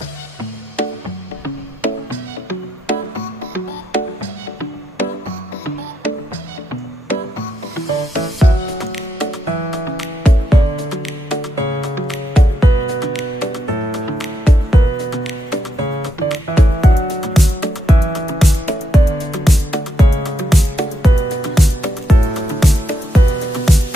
you